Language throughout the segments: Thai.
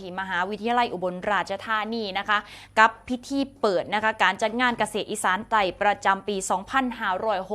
ที่มหาวิทยาลัยอุบลราชธานีนะคะ กับพิธีเปิดนะคะการจัดงานเกษตรอีสานไต่ประจำปี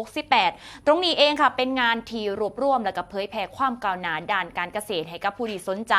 2568 ตรงนี้เองค่ะเป็นงานที่รวบรวมและก็เผยแผ่ความก้าวหน้าด้านการเกษตรให้กับผู้ที่สนใจ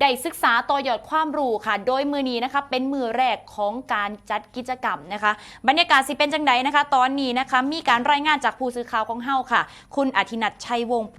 ได้ศึกษาต่อยอดความรู้ค่ะ โดยมือนี้นะคะเป็นมือแรกของการจัดกิจกรรมนะคะ บรรยากาศสิเป็นจังไดนะคะ ตอนนี้นะคะมีการรายงานจากผู้สื่อข่าวของเฮาค่ะ คุณอธินัทชัยวงศ์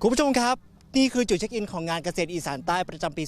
คุณผู้ชมครับ นี่คือจุดเช็คอินของงานเกษตรอีสานใต้ประจำปี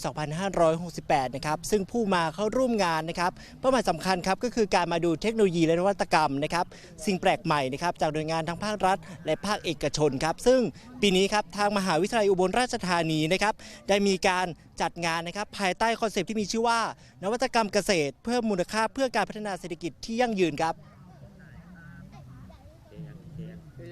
2568 นะครับ ซึ่งผู้มาเข้าร่วมงานนะครับเป้าหมายสำคัญครับก็คือการมาดูเทคโนโลยีและนวัตกรรมนะครับ สิ่งแปลกใหม่นะครับจากหน่วยงานทั้งภาครัฐ และภาคเอกชนครับ ซึ่งปีนี้ครับทางมหาวิทยาลัยอุบลราชธานีนะครับได้มีการจัดงานนะครับภายใต้คอนเซปต์ที่มีชื่อว่า นวัตกรรมเกษตร เพิ่มมูลค่าเพื่อการพัฒนาเศรษฐกิจที่ยั่งยืนครับ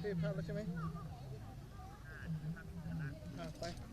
เทพภาพแล้วใช่ไหม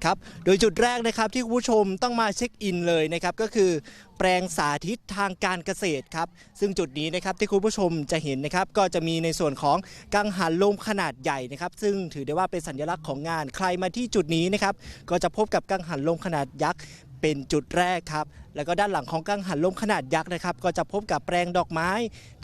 ครับ โดยจุดแรกนะครับที่คุณผู้ชมต้องมาเช็คอินเลยนะครับก็คือแปลงสาธิตทางการเกษตรครับ ซึ่งจุดนี้นะครับที่คุณผู้ชมจะเห็นนะครับก็จะมีในส่วนของกังหันลมขนาดใหญ่นะครับ ซึ่งถือได้ว่าเป็นสัญลักษณ์ของงานใครมาที่จุดนี้นะครับก็จะพบกับกังหันลมขนาดยักษ์ เป็นจุดแรกครับ แล้วก็ด้านหลังของกังหันลมขนาดยักษ์นะครับ ก็จะพบกับแปลงดอกไม้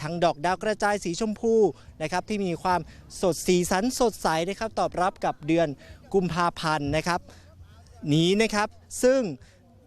ทั้งดอกดาวกระจายสีชมพูนะครับที่มีความสดสีสันสดใสนะครับตอบรับกับเดือนกุมภาพันธ์นะครับ นี้นะครับซึ่ง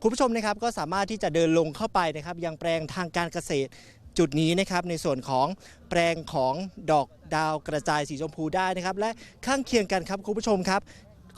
คุณผู้ชมนะครับก็สามารถที่จะเดินลงเข้าไปนะครับยังแปลงทางการเกษตรจุดนี้นะครับในส่วนของแปลงของดอกดาวกระจายสีชมพูได้นะครับ และข้างเคียงกันครับคุณผู้ชมครับ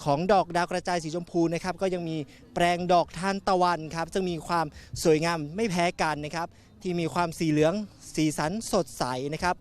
ของดอกดาวกระจายสีชมพูนะครับก็ยังมีแปลงดอกทานตะวันครับซึ่งมีความสวยงามไม่แพ้กันนะครับที่มีความสีเหลืองสีสันสดใสนะครับ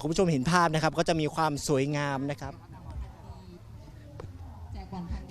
คุณผู้ชมเห็นภาพนะครับก็จะมีความสวยงามนะครับ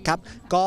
ครับก็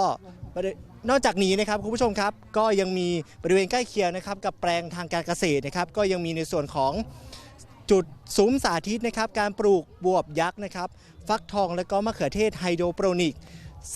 นอกจากนี้นะครับคุณผู้ชมครับก็ยังมีบริเวณใกล้เคียงนะครับกับแปลงทางการเกษตรนะครับก็ยังมีในส่วนของ จุดซุ้มสาธิตนะครับ การปลูกบวบยักษ์นะครับ ฟักทองและก็มะเขือเทศไฮโดรโปรนิก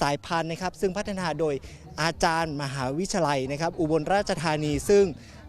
สายพันธุ์นะครับ ซึ่งพัฒนาโดยอาจารย์มหาวิทยาลัยนะครับ อุบลราชธานีซึ่ง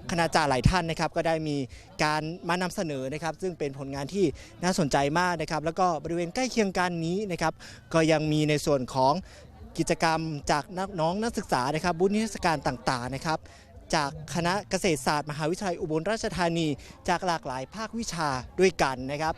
คณาจารย์หลายท่านนะครับ ก็ได้มีการมานำเสนอนะครับ ซึ่งเป็นผลงานที่น่าสนใจมากนะครับ แล้วก็บริเวณใกล้เคียงกันนี้นะครับ ก็ยังมีในส่วนของกิจกรรมจากนักน้องนักศึกษานะครับ บุญนิทรรศการต่างๆนะครับ จากคณะเกษตรศาสตร์ มหาวิทยาลัยอุบลราชธานี จากหลากหลายภาควิชาด้วยกันนะครับ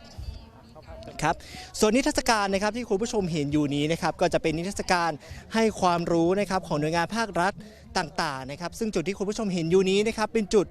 ครับส่วนนิทรรศการนะครับที่คุณผู้ชมเห็นอยู่นี้นะครับก็จะเป็นนิทรรศการให้ความรู้นะครับของหน่วยงานภาครัฐต่างๆนะครับซึ่งจุดที่คุณผู้ชมเห็นอยู่นี้นะครับเป็นจุด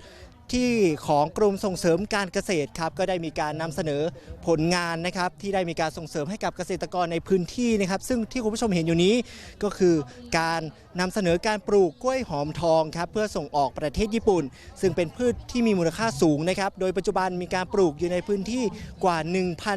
ที่ของกรมส่งเสริมการเกษตรครับก็ได้มีการนำเสนอผลงานนะครับที่ได้มีการส่งเสริมให้กับเกษตรกรในพื้นที่นะครับซึ่งที่คุณผู้ชมเห็นอยู่นี้ก็คือการนำเสนอการปลูกกล้วยหอมทองครับเพื่อส่งออกประเทศญี่ปุ่น ซึ่งเป็นพืชที่มีมูลค่าสูงนะครับโดยปัจจุบันมีการปลูกอยู่ในพื้นที่กว่า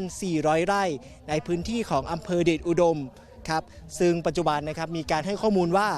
1,400 ไร่ ในพื้นที่ของอำเภอเดชอุดมครับซึ่งปัจจุบันนะครับมีการให้ข้อมูลว่า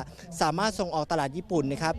สามารถส่งออกตลาดญี่ปุ่นนะครับ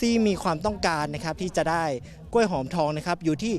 ที่มีความต้องการนะครับที่จะได้กล้วยหอมทองนะครับอยู่ที่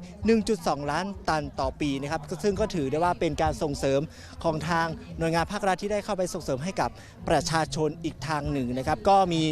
1.2 ล้านตันต่อปีนะครับซึ่งก็ถือได้ว่าเป็นการส่งเสริมของทางหน่วยงานภาครัฐที่ได้เข้าไปส่งเสริมให้กับประชาชนอีกทางหนึ่งนะครับ ก็มี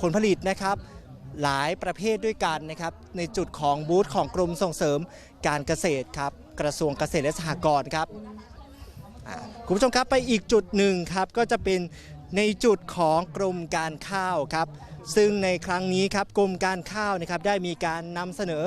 ผลผลิตนะครับหลายประเภทด้วยกันนะครับในจุดของบูธของกรมส่งเสริมการเกษตรครับกระทรวงเกษตรและสหกรณ์ครับคุณผู้ชมครับไปอีกจุดหนึ่งครับก็จะเป็น ในจุดของกรมการข้าวครับ ซึ่งในครั้งนี้ครับกรมการข้าวนะครับได้มีการนำเสนอ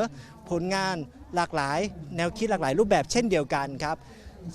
ผลงานหลากหลาย แนวคิดหลากหลายรูปแบบเช่นเดียวกันครับ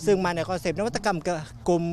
ซึ่งมาในคอนเซปต์นวัตกรรมกรม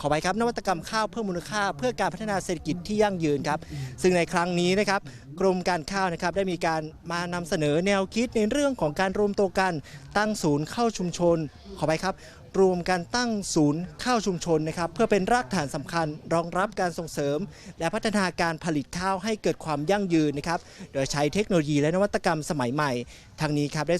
ขอไปครับ นวัตกรรมข้าวเพิ่มมูลค่า เพื่อการพัฒนาเศรษฐกิจที่ยั่งยืนครับ ซึ่งในครั้งนี้นะครับกรมการข้าวนะครับได้มีการมานำเสนอแนวคิดในเรื่องของการรวมตัวกันตั้งศูนย์เข้าชุมชน ขอไปครับ รวมการตั้งศูนย์ข้าวชุมชนนะครับ เพื่อเป็นรากฐานสำคัญ รองรับการส่งเสริม และพัฒนาการผลิตข้าวให้เกิดความยั่งยืนนะครับ โดยใช้เทคโนโลยีและนวัตกรรมสมัยใหม่ทางนี้ครับได้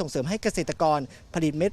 ส่งเสริมให้เกษตรกรผลิตเม็ด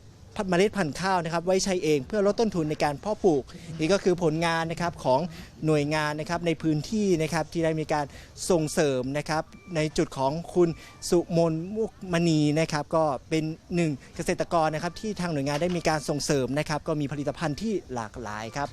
เมล็ดพันธุ์ข้าวนะครับไว้ใช้เองเพื่อลดต้นทุนในการเพาะปลูกนี่ก็คือผลงานนะครับของหน่วยงานนะครับในพื้นที่นะครับที่ได้มีการส่งเสริมนะครับในจุดของคุณสุมนมุกมณีนะครับก็เป็นหนึ่งเกษตรกรนะครับที่ทางหน่วยงานได้มีการส่งเสริมนะครับก็มีผลิตภัณฑ์ที่หลากหลายครับ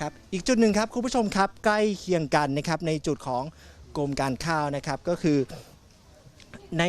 ครับอีกจุดหนึ่งครับคุณผู้ชมครับใกล้เคียงกันนะครับในจุดของกรมการข้าวนะครับก็คือใน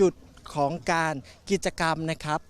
จุดของการกิจกรรมนะครับ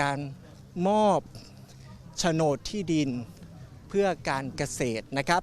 การมอบโฉนดที่ดินเพื่อการเกษตรนะครับ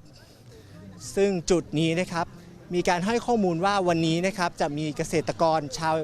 ซึ่งจุดนี้นะครับมีการให้ข้อมูลว่าวันนี้นะครับจะมีเกษตรกรชาว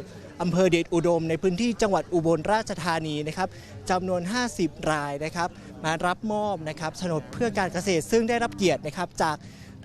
อำเภอเดชอุดม ในพื้นที่จังหวัดอุบลราชธานีนะครับจำนวน 50 รายนะครับ มารับมอบนะครับโฉนดเพื่อการเกษตรซึ่งได้รับเกียรตินะครับจาก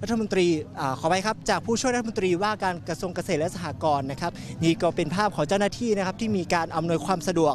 รัฐมนตรีอขอไปครับจากผู้ช่วยรัฐมนตรีว่าการกระทรวงเกษตรและสหกรณ์นะครับนี่ก็เป็นภาพของเจ้าหน้าที่นะครับที่มีการอำนวยความสะดวก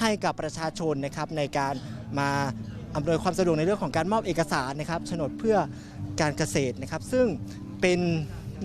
ให้กับประชาชนนะครับในการมาอำนวยความสะดวกในเรื่องของการมอบเอกสารนะครับโฉนดเพื่อการเกษตรนะครับ ซึ่งเป็น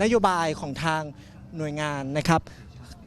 นโยบายของทางหน่วยงานนะครับ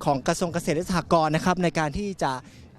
ของกระทรวงเกษตรและสหกรณ์นะครับในการที่จะ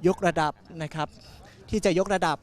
ยกระดับนะครับที่จะยกระดับ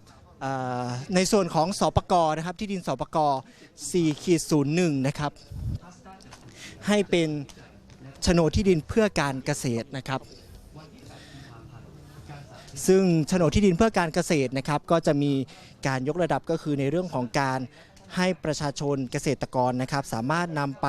ในส่วนของสปกนะครับที่ดินสปก4ขีด01นะครับให้เป็นโฉนดที่ดินเพื่อการเกษตรนะครับ ซึ่งโฉนดที่ดินเพื่อการเกษตรนะครับก็จะมีการยกระดับก็คือในเรื่องของการให้ประชาชนเกษตรกรนะครับ สามารถนำไป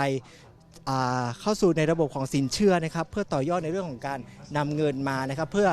เข้าสู่ในระบบของสินเชื่อนะครับ เพื่อต่อยอดในเรื่องของการนำเงินมานะครับ เพื่อ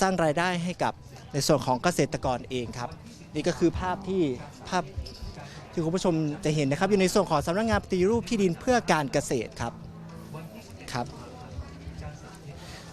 สร้างรายได้ให้กับในส่วนของเกษตรกรเองครับ นี่ก็คือภาพที่ภาพที่คุณผู้ชมจะเห็นนะครับ อยู่ในส่วนของสำนักงานปฏิรูปที่ดินเพื่อการเกษตรครับครับ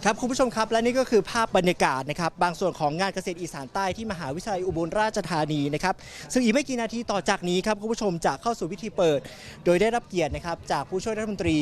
ครับคุณผู้ชมครับและนี่ก็คือภาพบรรยากาศนะครับบางส่วนของงานเกษตรอีสานใต้ที่มหาวิทยาลัยอุบลราชธานีนะครับซึ่งอีกไม่กี่นาทีต่อจากนี้ครับคุณผู้ชมจะเข้าสู่พิธีเปิด โดยได้รับเกียรตินะครับจากผู้ช่วยรัฐมนตรี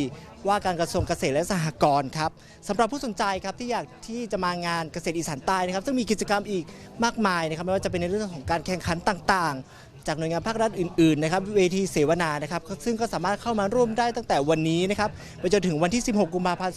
ว่าการกระทรวงเกษตรและสหกรณ์ครับสำหรับผู้สนใจครับที่อยากที่จะมางานเกษตรอีสานใต้นะครับซึ่งมีกิจกรรมอีกมากมายนะครับไม่ว่าจะเป็นในเรื่องของการแข่งขันต่างๆ จากหน่วยงานภาครัฐอื่นๆนะครับเวทีเสวนานะครับซึ่งก็สามารถเข้ามาร่วมได้ตั้งแต่วันนี้นะครับไปจนถึงวันที่ 16 กุมภาพันธ์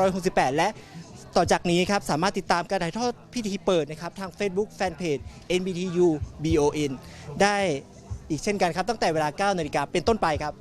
2568 และต่อจากนี้ครับสามารถติดตามการถ่ายทอดพิธีเปิดนะครับทาง Facebook Fanpage NBTU BON ได้อีกเช่นกันครับตั้งแต่เวลา 9 นาฬิกาเป็นต้นไปครับ